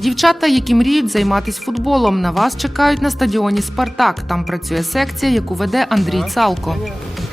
Дівчата, які мріють займатися футболом, на вас чекають на стадіоні Спартак. Там працює секція, яку веде Андрій Цалко.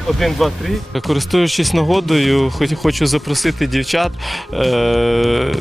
Один, два, три. Користуючись нагодою, хоч- хочу запросити дівчат, е-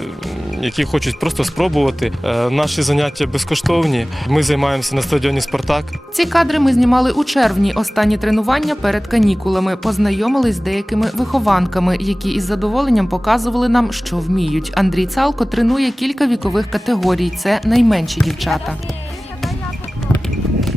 які хочуть просто спробувати. Е, наші заняття безкоштовні. Ми займаємося на стадіоні Спартак. Ці кадри ми знімали у червні. Останні тренування перед канікулами. Познайомились з деякими вихованками, які із задоволенням показували нам, що вміють. Андрій Цалко тренує кілька вікових категорій. Це найменші дівчата.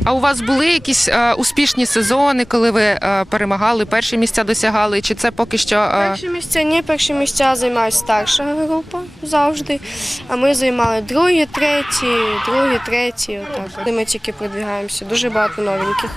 А у вас були якісь е, успішні сезони, коли ви е, перемагали, перші місця досягали? Чи це поки що е, Перші місця ні, перші місця займає старша група завжди. А ми займали другі, треті, другі, треті. Отак. Ми тільки продвігаємося. Дуже багато новеньких.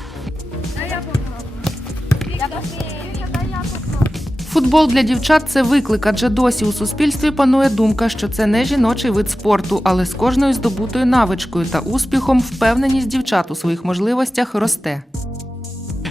Футбол для дівчат це виклик, адже досі у суспільстві панує думка, що це не жіночий вид спорту, але з кожною здобутою навичкою та успіхом впевненість дівчат у своїх можливостях росте.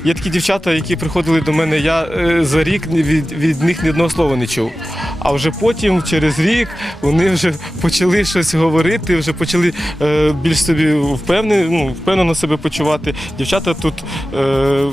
Є такі дівчата, які приходили до мене. Я е, за рік від, від них ні одного слова не чув. А вже потім, через рік, вони вже почали щось говорити, вже почали е, більш собі впевнено, ну, впевнено себе почувати. Дівчата тут е,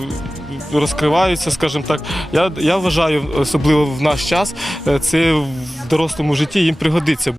розкриваються, скажімо так. Я, я вважаю, особливо в наш час, е, це в дорослому житті їм пригодиться.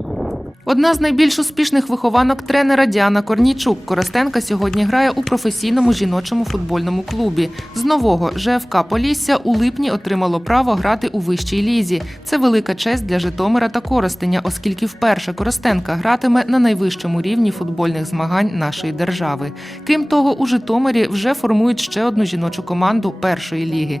Одна з найбільш успішних вихованок тренера Діана Корнійчук. Коростенка сьогодні грає у професійному жіночому футбольному клубі. З нового ЖФК Полісся у липні отримало право грати у вищій лізі. Це велика честь для Житомира та Коростеня, оскільки вперше Коростенка гратиме на найвищому рівні футбольних змагань нашої держави. Крім того, у Житомирі вже формують ще одну жіночу команду першої ліги.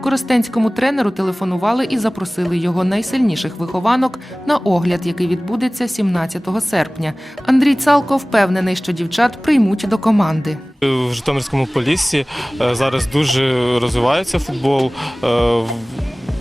Коростенському тренеру телефонували і запросили його найсильніших вихованок на огляд, який відбудеться 17 серпня. Андрій Цалко впевнений, що дівчат приймуть до команди. В Житомирському поліссі е, зараз дуже розвивається футбол. е,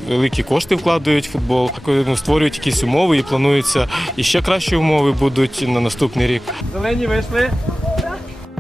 Великі кошти вкладають в футбол, ну, створюють якісь умови і планується і ще кращі умови будуть на наступний рік. Зелені вийшли.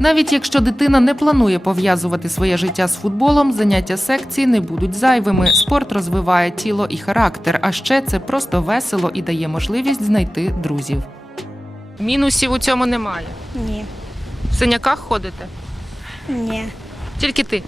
Навіть якщо дитина не планує пов'язувати своє життя з футболом, заняття секції не будуть зайвими. Спорт розвиває тіло і характер, а ще це просто весело і дає можливість знайти друзів. Мінусів у цьому немає. Ні. В синяках ходите? Ні. Тільки ти.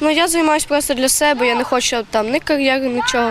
Ну я займаюся просто для себе, я не хочу там ні кар'єри, нічого.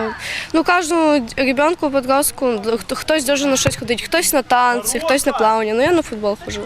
Ну кожному ребенку, подростку, хто- хтось дуже на щось ходить, хтось на танці, хтось на плавання. Ну я на футбол ходжу.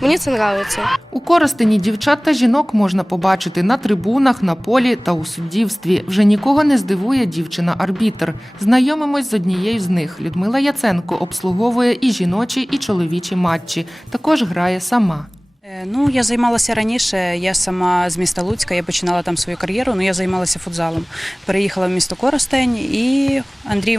Мені це подобається. У Коростені дівчат та жінок можна побачити на трибунах, на полі та у суддівстві. Вже нікого не здивує дівчина-арбітр. Знайомимось з однією з них. Людмила Яценко обслуговує і жіночі, і чоловічі матчі. Також грає сама. Е, Ну, я займалася раніше. Я сама з міста Луцька, я починала там свою кар'єру, але я займалася футзалом. Переїхала в місто Коростень, і Андрій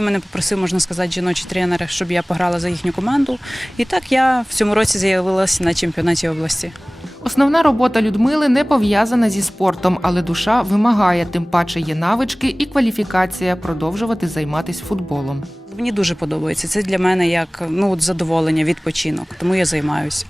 мене попросив, можна сказати, жіночий тренер, щоб я пограла за їхню команду. І так я в цьому році з'явилася на чемпіонаті області. Основна робота Людмили не пов'язана зі спортом, але душа вимагає, тим паче є навички і кваліфікація продовжувати займатися футболом. Мені дуже подобається. Це для мене як ну, задоволення, відпочинок, тому я займаюся.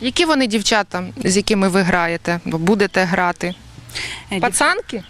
Які вони дівчата, з якими ви граєте, бо будете грати? Е, Пацанки?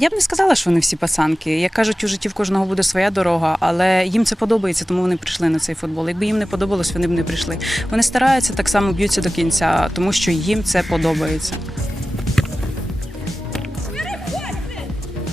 Я б не сказала, що вони всі пацанки. Як кажуть, у житті в кожного буде своя дорога, але їм це подобається, тому вони прийшли на цей футбол. Якби їм не подобалось, вони б не прийшли. Вони стараються так само б'ються до кінця, тому що їм це подобається.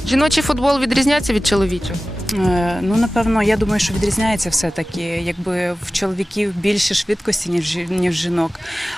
Жіночий футбол відрізняється від чоловічого? Е, Ну, напевно, я думаю, що відрізняється все-таки. Якби в чоловіків більше швидкості, ніж ніж жінок.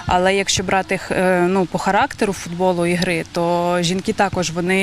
Але якщо брати е, ну, по характеру футболу і гри, то жінки також вони,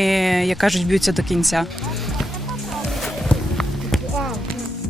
як кажуть, б'ються до кінця.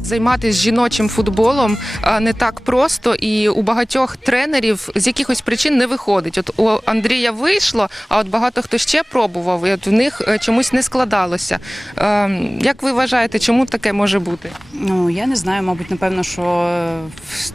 Займатися жіночим футболом не так просто, і у багатьох тренерів з якихось причин не виходить. От у Андрія вийшло, а от багато хто ще пробував, і от в них е, чомусь не складалося. Е, Як ви вважаєте, чому таке може бути? Ну я не знаю, мабуть, напевно, що е,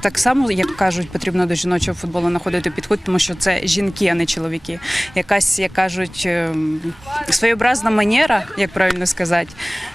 так само, як кажуть, потрібно до жіночого футболу знаходити підход, тому що це жінки, а не чоловіки. Якась, як кажуть, ем, своєобразна манера, як правильно сказати.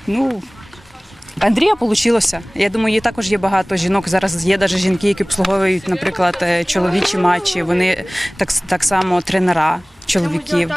Ну. Андрія вийшло. Я думаю, є також є багато жінок. Зараз є навіть жінки, які обслуговують, наприклад, е, чоловічі матчі. Вони так, так само тренера чоловіків.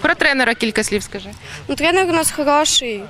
Про тренера кілька слів скажи. Ну тренер у нас хороший.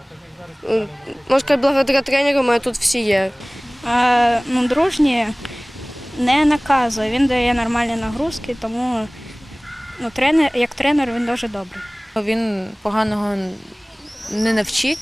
можна сказати, благодаря тренеру ми тут всі є. А, ну, дружні не наказує, він дає нормальні нагрузки, тому ну, тренер, як тренер він дуже добрий. Він поганого не навчить.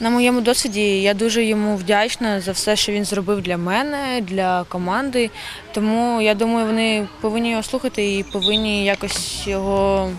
На моєму досвіді я дуже йому вдячна за все, що він зробив для мене, для команди. Тому я думаю, вони повинні його слухати і повинні якось його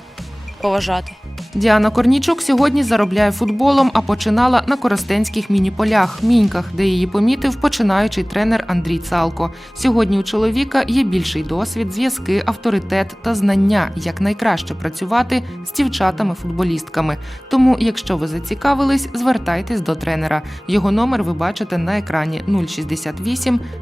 поважати. Діана Корнійчук сьогодні заробляє футболом, а починала на коростенських міні-полях міньках, де її помітив починаючий тренер Андрій Цалко. Сьогодні у чоловіка є більший досвід, зв'язки, авторитет та знання, як найкраще працювати з дівчатами-футболістками. Тому, якщо ви зацікавились, звертайтесь до тренера. Його номер ви бачите на екрані 068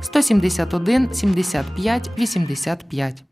171 75 85.